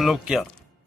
look here.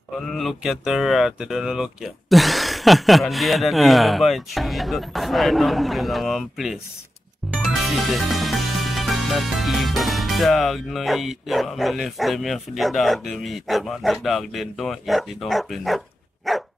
Don't look at the rat, don't look here. From the other day, yeah. buy three one place. Not even dog no eat them. I mean, left them here for the dog, them eat them. And the dog then don't eat the dumpling.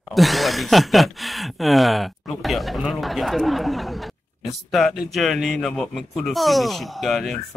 I'm. Look here, look here. I start the journey, you know, but I couldn't finish it, God, dumpling.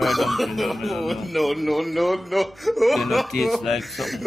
them, you know. No, no, no, no. They don't taste like something. So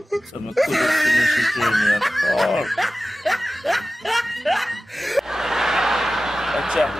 I couldn't finish the journey at all. Watch out.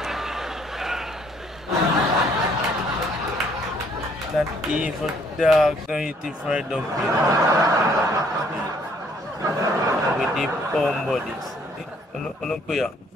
That evil dog don't eat the fried dumpling. With the bomb bodies. Ano, ano ko yan?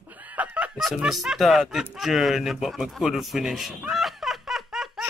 So I start the journey but I couldn't finish it.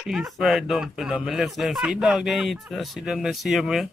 Three fried dumpling and I left them for the dog they eat. I see them the same way.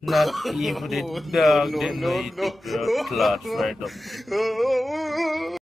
Not even the dog no, them no, no, eat no. the clot fried dumpling.